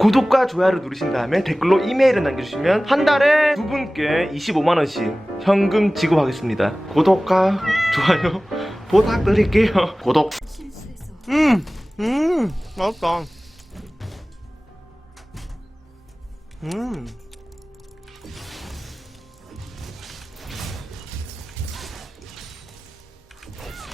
구독과 좋아요를 누르신 다음에 댓글로 이메일을 남겨주시면 한 달에 두 분께 25만원씩 현금 지급하겠습니다. 구독과 좋아요 부탁드릴게요. 구독. 음, 음, 맛있다. 음.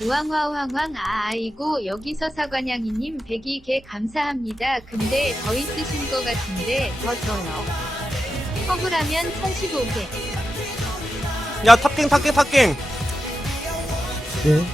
우왕화왕왕 아 아이고 여기서 사관양이님 백이 개 감사합니다. 근데 더 있으신 거 같은데 더 줘요. 허브라면 1015개. 야, 탑갱, 탑갱, 탑갱. 네.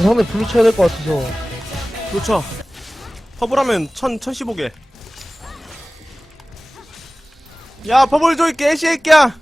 상대 블루 쳐야 될 것 같아서. 그렇죠. 퍼블하면 천, 천십오 개. 야, 퍼블 줘, 이 개새끼야!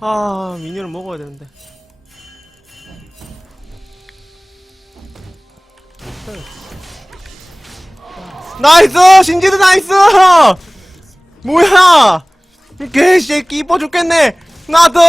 아, 미니를 먹어야 되는데. 나이스! 신지드 나이스! 뭐야! 이 개새끼 이뻐 죽겠네! 나도!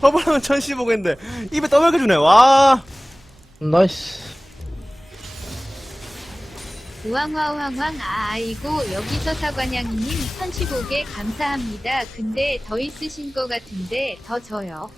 퍼블하면 1015개인데 입에 떠먹여주네 와 나이스. 우왕화왕왕 아 아이고 여기서 사관양이님 1015개 감사합니다. 근데 더 있으신 거 같은데 더 줘요.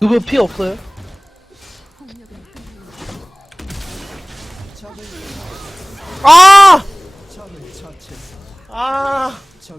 누구 피 없어요?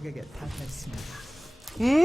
적에게 당했습니다. 음!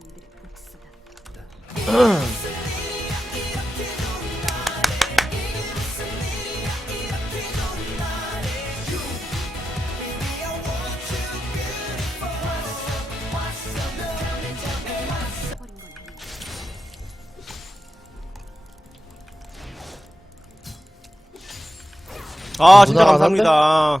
아 진짜 문화 안 감사합니다.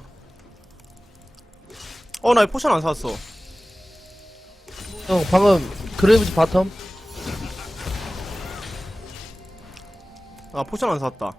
어 나 포션 안 사왔어. 형, 방금 그레이브즈 바텀? 아 포션 안 사왔다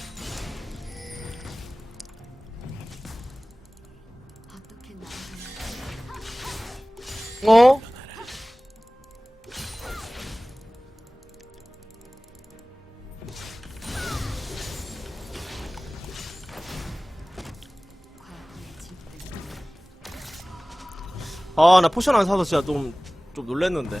아, 나 포션 안 사서 진짜 좀, 좀 놀랬는데.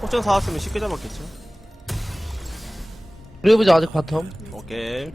포션 사왔으면 쉽게 잡았겠죠? 그레이브즈 아직 바텀? 오케이.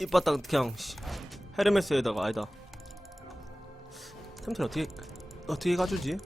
이빠딱 그냥, 씨. 헤르메스에다가, 아니다. 템트를 어떻게, 어떻게 가주지?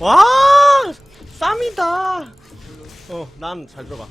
와! 쌈이다! 어, 난 잘 들어가.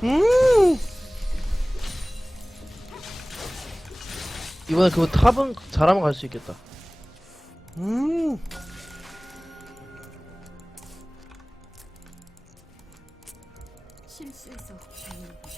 때 음! 이번에 그거 탑은 잘하면 갈 수 있겠다. 음! 실수해서 배우는 거지.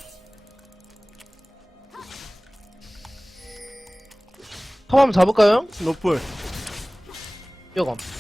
탑 한번 잡을까요, 형? 노플. 당연하지.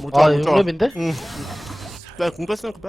못 아, 잡아, 못 잡아. 6렙인데? 응. 빼, 공 뺐으니까 빼.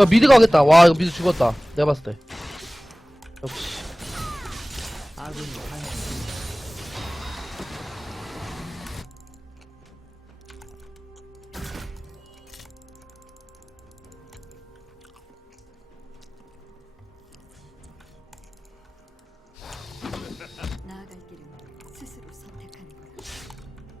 야, 미드 가겠다. 와, 이거 미드 죽었다. 내가 봤을 때. 역시.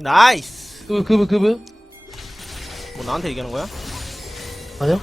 나이스. 그브, 그브, 그브? 뭐 나한테 얘기하는 거야? 아니요?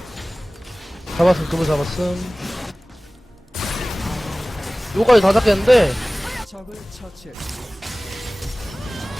잡았음, 그브 잡았음. 요까지 다 잡겠는데,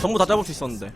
전부 다 잡을 수 있었는데.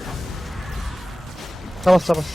잡았어, 잡았어.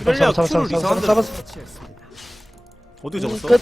이럴려 잡았어, 큐를 잡았어, 이상한 잡았어, 데로 잡았어. 어떻게 음, 잡았어? 끝.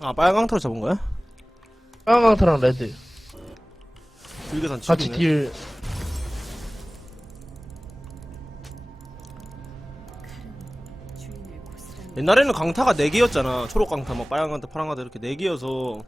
아 빨간 강타로 잡은 거야? 빨간 강타랑 레드. 불계산 같이 칩이네. 딜. 칼은 주인을 고스란히 옛날에는 강타가 4개였잖아. 초록 강타, 뭐 빨간 강타, 파란 강타 이렇게 4개여서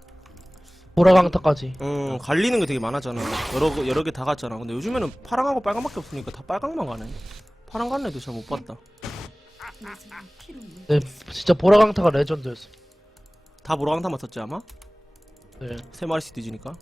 보라 강타까지. 음, 갈리는 게 되게 많았잖아. 여러 거- 여러 개 다 갔잖아. 근데 요즘에는 파랑하고 빨강밖에 없으니까 다 빨강만 가네. 파랑 간 애도 잘 못 봤다. 네, 진짜 보라 강타가 레전드였어. 다 보라 강타만 썼지 아마? 네. 세 마리씩 뒤지니까.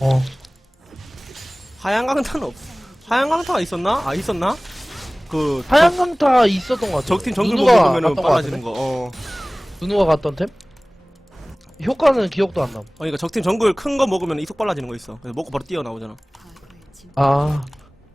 어. 하얀 강타는 없. 하얀 강타가 있었나? 아 있었나? 그 하얀 강타 있었던 것 같아. 적팀 정글 누누가 먹으면은 갔던 것 빨라지는 같은데? 거. 어. 누누가 갔던 템? 효과는 기억도 안 남. 어, 그러니까 적팀 정글 큰 거 먹으면 이속 빨라지는 거 있어. 그래서 먹고 바로 뛰어 나오잖아. 아,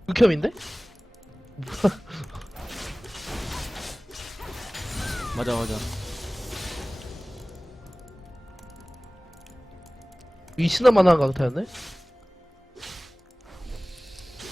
극혐인데? 맞아 맞아. 위시나만한 강타였네?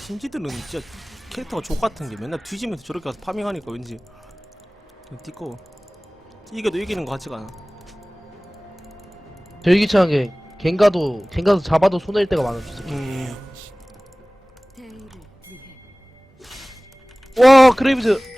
신지들은 진짜 캐릭터가 족 같은 게 맨날 뒤지면서 저렇게 가서 파밍하니까 왠지 띠꺼워. 이겨도 이기는 거 같지가 않아. 제일 귀찮은 게, 갱가도, 갱가도 잡아도 손해일 때가 많아, 진짜. 음. 와, 그레이브즈!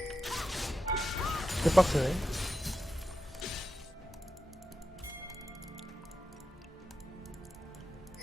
대박세네.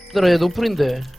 얘들아, 얘 노플인데.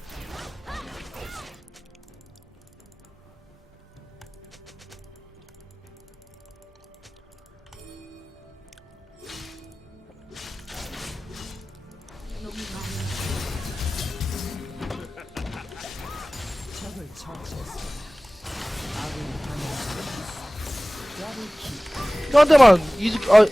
대만, 이즈, 아,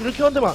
이렇게 한 대만.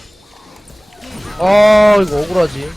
아, 이거 억울하지.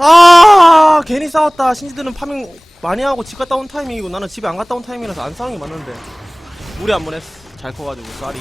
아 괜히 싸웠다. 신지들은 파밍 많이 하고 집 갔다 온 타이밍이고 나는 집에 안 갔다 온 타이밍이라서 안 싸우는 게 맞는데 무리 한번 했어. 잘 커가지고 쌀이.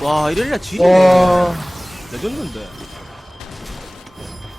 와 이럴려 지리 와, 레전드인데.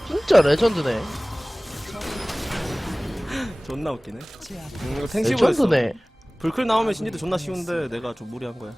진짜 레전드네. 존나 웃기네. 음, 이거 탱시브했어. 레전드네. 불클 나오면 신지도 존나 쉬운데 내가 좀 무리한 거야.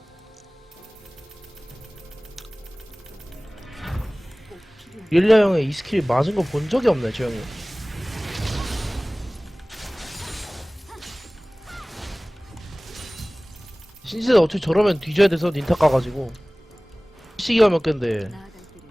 릴리아 형의 이 스킬이 맞은 거 본 적이 없네, 저 형이. 신지가 어차피 저러면 뒤져야 돼서 닌타 까가지고. 시기가 몇 갠데.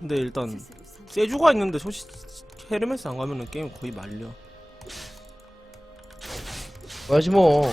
근데 일단. 세주가 있는데 소시 헤르메스 안 가면은 게임 거의 말려. 와야지 뭐.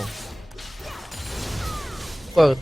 배운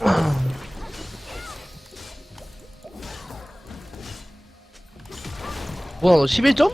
뭐야, 너 11점?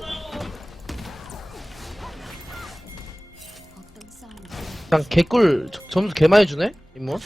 어떤 싸움도 그냥 개꿀 저- 점수 개 많이 주네? 임원?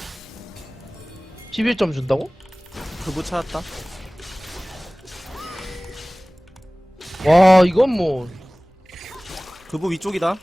11점 준다고? 그부 찾았다. 와 이건 뭐 그부 위쪽이다.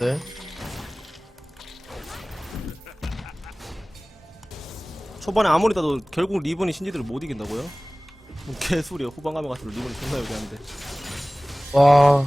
네. 초반에 아무리 따도 결국 리본이 신지들을 못 이긴다고요? 뭔 개소리야. 후반 가면 갈수록 리본이 존나 요기한데. 와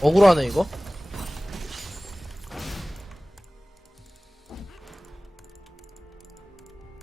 억울하네 이거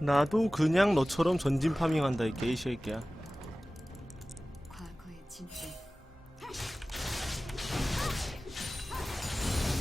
나도 그냥 너처럼 전진 파밍한다 이 개이새끼야.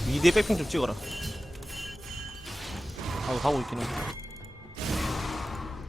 미대 백핑 좀 찍어라. 하고 가고 있긴 해.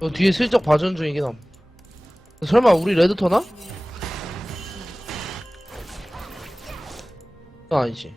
어, 뒤에 슬쩍 봐주는 중이긴 함 설마 우리 레드 터나? 그건 아니지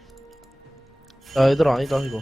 야 얘들아 아니다 이거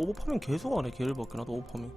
오버파밍 계속 하네 개를 받게 나도 오버파밍.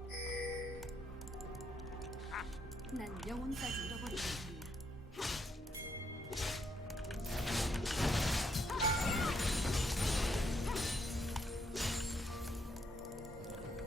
난 영혼까지 거야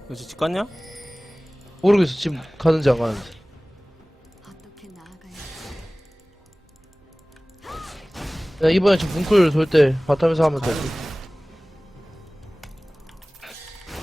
너 진짜 집 갔냐? 모르겠어. 지금 가는지 안 가는지. 어떻게 나아가야 야 이번에 지금 뭉클 돌 때 바텀에서 하면 돼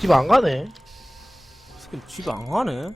집 안 가네 이 새끼 집에 안 가네. 과거의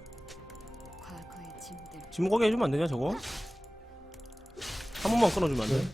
짐들 집 가게 해주면 안 되냐 저거? 한 번만 끊어주면 안 돼?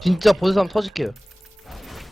진짜 보스 한번 터질게요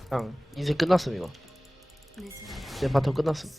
그냥 인생 끝났음 이거 내 손에 내 바텀 끝났음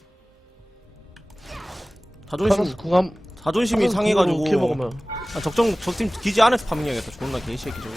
자존심 궁함 자존심이 상해가지고 킬 먹으면 아, 적정 적팀 기지 안에서 파밍해야겠다. 존나 개새끼 저거.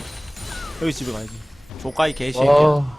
여기 집에 가야지. 조카이 개새끼야. 와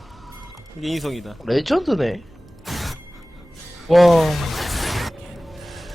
이게 인성이다. 레전드네 와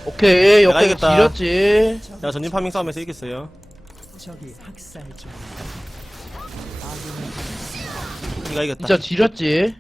오케이 내가 역대 이겼다. 지렸지 야 전진 파밍 싸움에서 이겼어요. 적이 학살 중. 네가 이겼다. 진짜 지렸지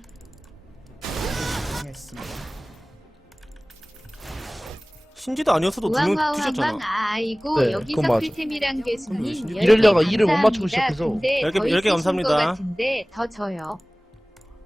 신지도 아니었어도 두명 우왕우왕왕 뒤졌잖아. 아이고 네, 여기서 그건 맞아. 필템이랑 개수님 이럴려가 개 일을 못 맞추고. 시작해서. 열 개- 열개 있으신 감사합니다. 것 같은데 더 져요.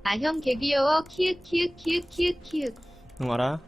아형 개귀여워 키읔 키읔 키읔 키읔 키읔 응 알아.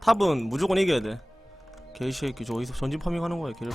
탑은 무조건 이겨야 돼. 개새끼 저 어디서 전진 파밍 하는 거야 개를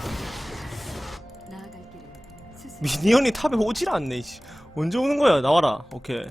미니언이 탑에 오질 않네. 씨. 언제 오는 거야? 나와라. 오케이.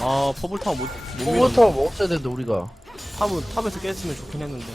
아 퍼블탑 못못 밀었네. 포부터 먹었어야 되는데 우리가 탑은 탑에서 깼으면 좋긴 했는데.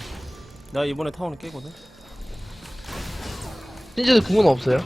나 이번에 타워는 깨거든. 신지도 궁은 없어요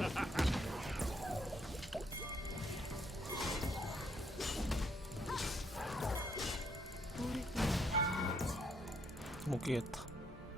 못 깨겠다.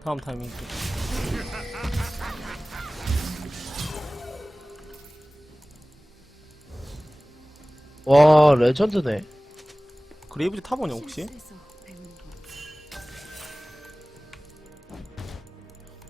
다음 타이밍 때. 와 레전드네 그레이브즈 타보냐 혹시?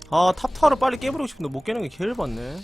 아 탑타워를 빨리 깨버리고 싶은데 못 깨는 게 개를 받네.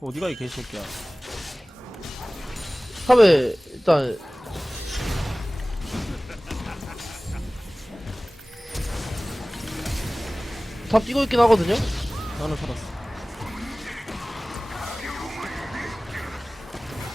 어디가 이 개새끼야. 탑에 일단 탑 뛰고 있긴 하거든요 나는 살았어.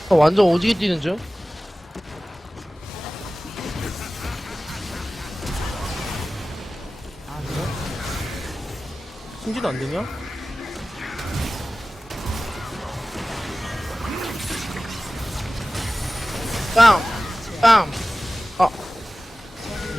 탑 완전 오지게 뛰는 중 신지도 안 되냐? 빵! 빵! 아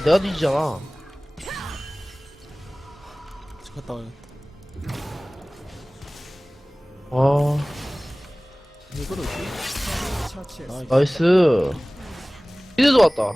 내가 뒤지잖아 갔다 와야겠다. 아, 나이스. 히드도 왔다.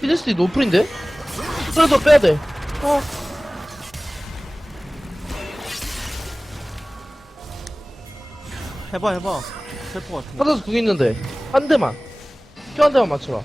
히드스티 노플인데? 그래도 빼야돼. 어. 해봐 해봐. 셀프 같은 거. 하다스 궁 있는데. 한 대만. 큐 한 대만 맞춰라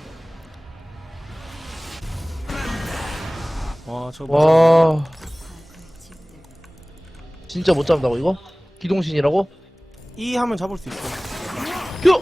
와 저거 뭐와 진짜 못 잡는다고 이거? 기동신이라고? 이 하면 잡을 수 있어. 큐!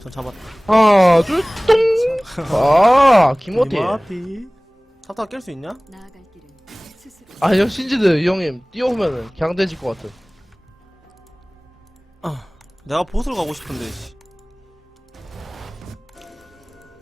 전 잡았다. 하나, 둘, 똥! 아, 김어티. 이마피. 탑탑 깰 수 있냐? 나아갈 길은 스스로 아니요, 신지드 이 형님, 뛰어오면은 강대질 것 같아. 내가 보스를 가고 싶은데. 씨.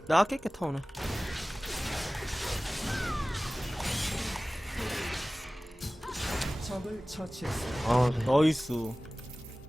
내가 깰게 타오네. 적을 처치했습니다. 아, 네. 나이스.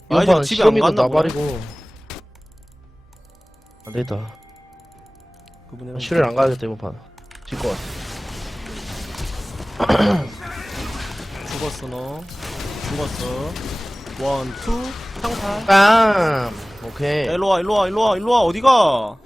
아이디가 판 집에 안 갔나 보네. 나발이고. 안 되겠다. 그분이랑 실을 안 가야겠다, 이번 판. 질것 같아. 죽었어 너. 죽었어. 원, 투, 상팔. 빰! 오케이. 야, 일로 와, 일로 와, 일로 와, 일로 와, 어디가?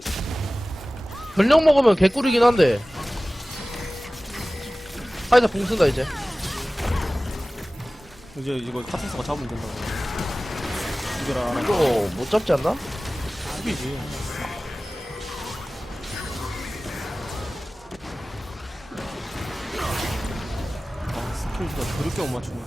전력 먹으면 개꿀이긴 한데. 하이사 공 쓴다, 이제. 이제 이거 카타스가 잡으면 된다고. 하나. 이거 못 잡지 않나? 죽이지. 아, 스킬가 그렇게 못 맞추네.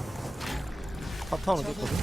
파타는 깼거든.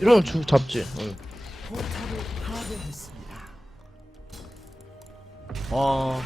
이러면 주, 잡지. 응. 포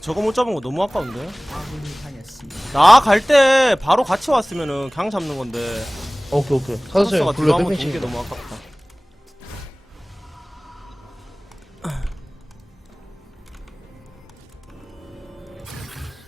저거 못 잡은 거 너무 아까운데? 아군이 당했습니다. 나갈 때 바로 같이 왔으면은 그냥 잡는 건데. 오케이, 오케이. 불러 들어간 거 뺑뺑 돈게 치니까. 너무 아깝다.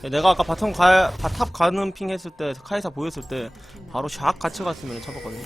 야, 내가 아까 바텀 가, 바탑 가는 핑 했을 때, 카이사 보였을 때, 바로 샥 같이 갔으면 잡았거든요.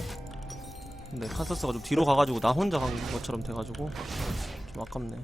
근데 카서스가 좀 뒤로 가가지고 나 혼자 간 것처럼 돼가지고, 좀 아깝네.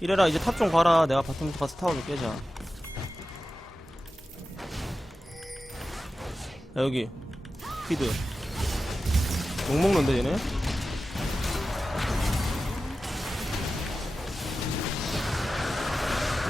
이래라, 이제 탑 좀 가라. 내가 바텀 가서 타워를 깨자. 야, 여기. 피드. 욕먹는데, 얘네?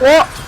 와!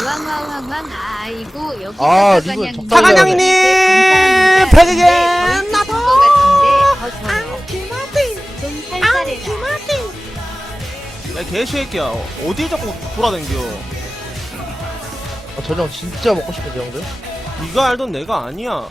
우왕와왕왕 아이고 여기서 아, 리본 적당히 사관양님 하네. 백이겐 나도 것 같은데 좀 살살해라 야, 개새끼야. 어디 자꾸 돌아댕겨. 아, 전형 진짜 먹고 싶은데, 형들? 네가 알던 내가 아니야.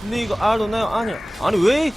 근데 이거 알던 내가 아니야. 아니, 왜.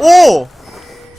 오!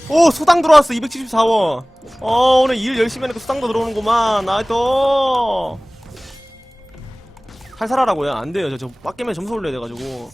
오, 수당 들어왔어. 274원. 어, 오늘 일 열심히 하니까 수당도 들어오는구만. 나이스. 살살하라고요? 안 돼요. 저, 저 빡게임에 점수 올려야 돼가지고.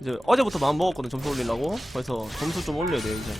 이제 어제부터 마음 먹었거든, 점수 올리려고. 그래서 점수 좀 올려야 돼요, 이제.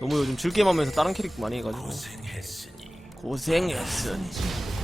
너무 요즘 즐게임 하면서 다른 캐릭터 많이 해가지고. 고생했으니. 고생했으니.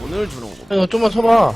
오늘 주는 거. 형, 좀만 쳐봐.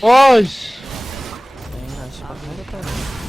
와이씨. 에이, 난 씨발, 해야겠다.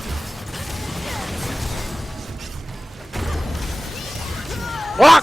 와!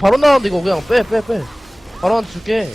바로 나왔는데 이거 그냥 빼, 빼, 빼. 바로 한테 줄게.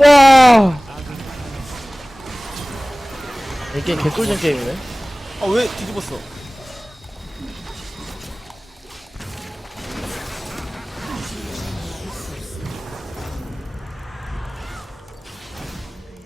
와! 이 게임 개꿀잼 게임이네. 아, 왜 뒤집었어?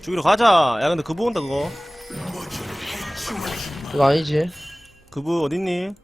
죽이러 가자. 야, 근데 그부 온다, 그거. 그거 아니지. 그부 어딨니?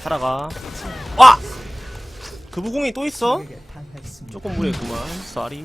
살아가. 와! 그부궁이 또 있어? 조금 무리했구만. 쏘리.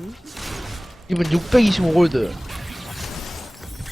이번 625골드.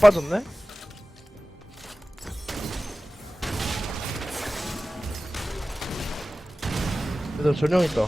빠졌네? 얘들 전령 있다.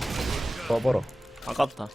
와봐라. 아깝다.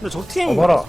근데 적팀 와봐라.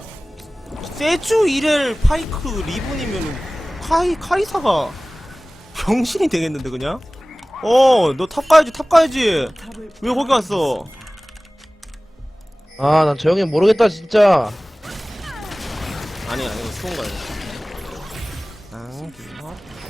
세주 1엘 파이크 리븐이면은 카이 카이사가 병신이 되겠는데 그냥? 어, 너 탑 가야지, 탑 가야지. 왜 거기 갔어? 아, 난 저 형님 모르겠다, 진짜. 아니야, 이거 쉬운 거야. 이거.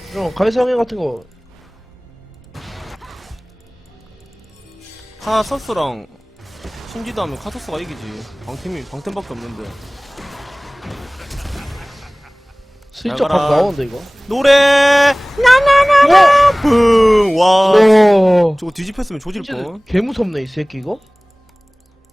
아, 기마. 형, 카이사 형님 같은 거. 카서스랑 신지도 하면 카서스가 이기지. 방템이 방템밖에 없는데. 슬쩍 나가라. 각 나오는데 이거 노래 나나나나 붕. 와. 오 저거 뒤집혔으면 조질 뻔. 개 무섭네 이 새끼 이거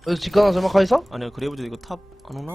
여기서 집 가나 설마 카이사? 아니야 그레이브즈 이거 탑 안 오나?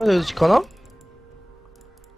아, 여기서 집 가나?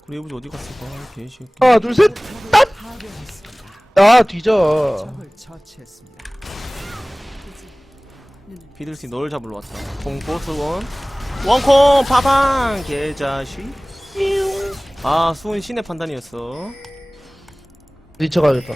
그레이브즈 어디 갔을까? 개새끼. 하나 둘셋 파괴했습니다. 아 뒤져 피들씨 널 잡으러 왔다. 공포스 원. 원콩 파방 개자식. 아 수은 신의 판단이었어. 리쳐 가야겠다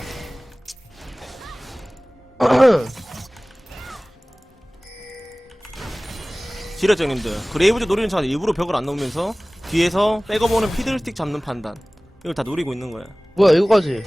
지뢰장님들 그레이브즈 노리는 차가 일부러 벽을 안 넘으면서 뒤에서 백업오는 피들스틱 잡는 판단. 이걸 다 노리고 있는 거야. 뭐야 이거까지.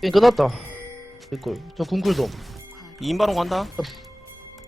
게임 끝났다. 이걸 저 궁쿨도 이 인바론 간다.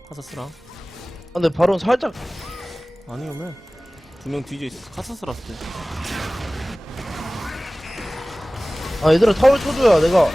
카사스랑. 아, 근데 바로 살짝. 아니 오면 두명 뒤져 있어. 카사스라 스 때 아 얘들아 타월 쳐줘야 내가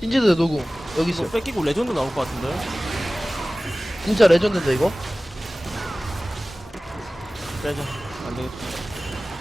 신지드 노궁 여기 있어 이거 뺏기고 레전드 나올 것 같은데? 진짜 레전드인데 이거? 빼자. 안 되겠다.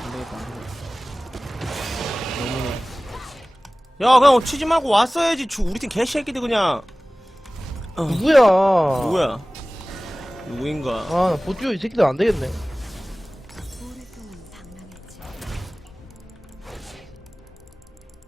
안 되겠다 안 되겠다. 너무 야 그냥 치지 말고 왔어야지. 주- 우리 팀 개새끼들 그냥. 누구야? 누구야? 누구인가? 아 나 보듀오 이 새끼들 안 되겠네.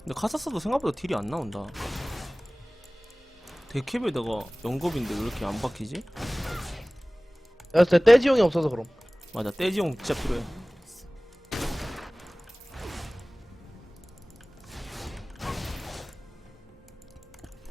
근데 카사스도 생각보다 딜이 안 나온다. 데캡에다가 영겁인데 왜 이렇게 안 박히지? 야 진짜 떼지용이 없어서 그럼 맞아, 떼지용 진짜 필요해.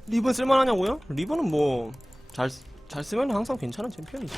리본 쓸만하냐고요? 리본은 뭐, 잘, 쓰- 잘 쓰면 항상 괜찮은 챔피언이죠.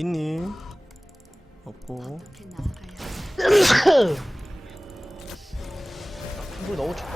있니? 없고. 물 너무 춥다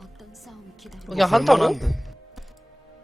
어떤 싸움이 기다리고 그냥 한타고?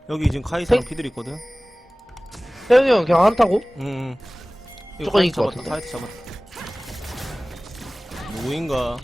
여기 지금 카이사랑 생- 피들 있거든? 태영이 형 그냥 한타고? 응. 이거 무조건 카이트 이길 것 잡았다, 같은데. 카이트 잡았다. 누구인가?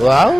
와우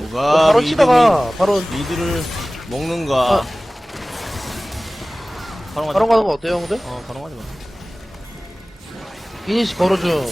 누가 바로 미드, 치다가 바로 미- 미드를 먹는가? 아. 바로 가자. 바로 가는 거 어때요 형들? 어, 바로 가자. 이니시 걸어줘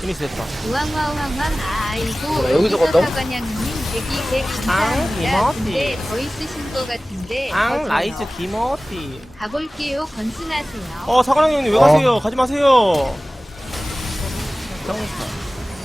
피니스 했다. 우왕와우왕왕 아이고 여기서 건다고? 사관양님 백이 개 아, 감사합니다. 이모티. 근데 더 있으신 것 같은데 앙, 더 줘요. 라이즈 김어띠. 가볼게요. 건승하세요. 어, 사관왕 형님 왜 어. 가세요? 가지 마세요.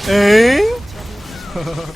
에잉?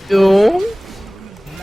뿅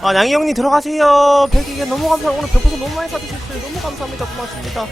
아, 양희 형님 들어가세요. 백이게 너무 감사해요. 오늘 별풍선 너무 많이 사주셨어요. 너무 감사합니다. 고맙습니다.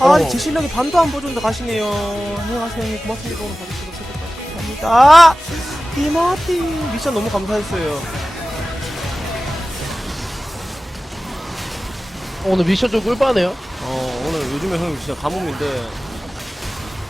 아, 어. 아니, 제 실력이 반도 안 보여준다 가시네요. 안녕하세요, 형님. 고맙습니다. 오늘 봐주셔서 최고까지 감사합니다. 이모티 미션 너무 감사했어요. 어, 오늘 미션 좀 꿀빠네요 어, 오늘 요즘에 형님 진짜 가뭄인데,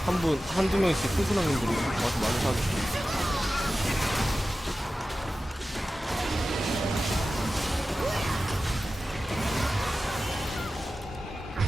한 분, 한두 명씩 큰순 형님들이 와서 많이 사주시고.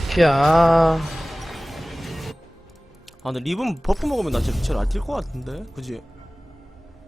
캬 아, 근데 리본 버프 먹으면 나 진짜 제일 알뛸것 같은데? 그지?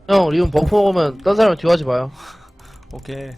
형 리본 버프 먹으면 딴 사람 뒤하지 마요 오케이,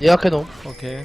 예약해놓음 오케이.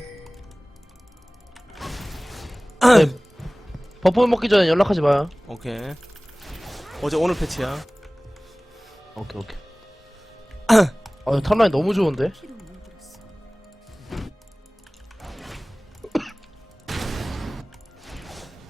네, 버프 먹기 전에 연락하지 마요 오케이. 어제 오늘 패치야. 오케이 오케이 아 탑라인 너무 좋은데?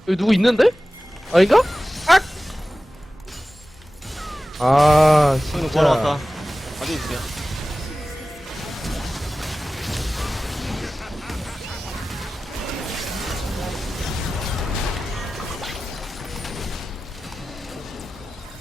여기 누구 있는데? 아닌가? 악! 아 형님 진짜 걸어왔다. 가져주세요.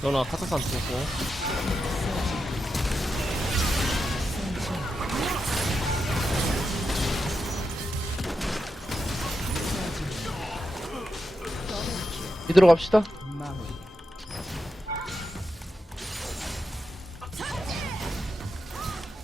너나 카사산 죽었고. 이대로 갑시다.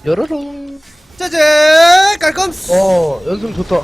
여러롱. 짜잔 깔끔스 어, 연승 좋다.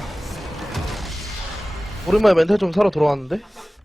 오랜만에 멘탈 좀 살아 돌아왔는데?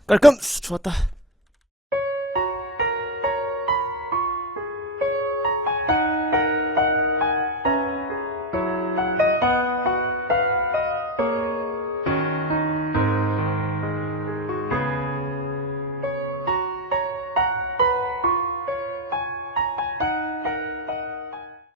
깔끔스 좋았다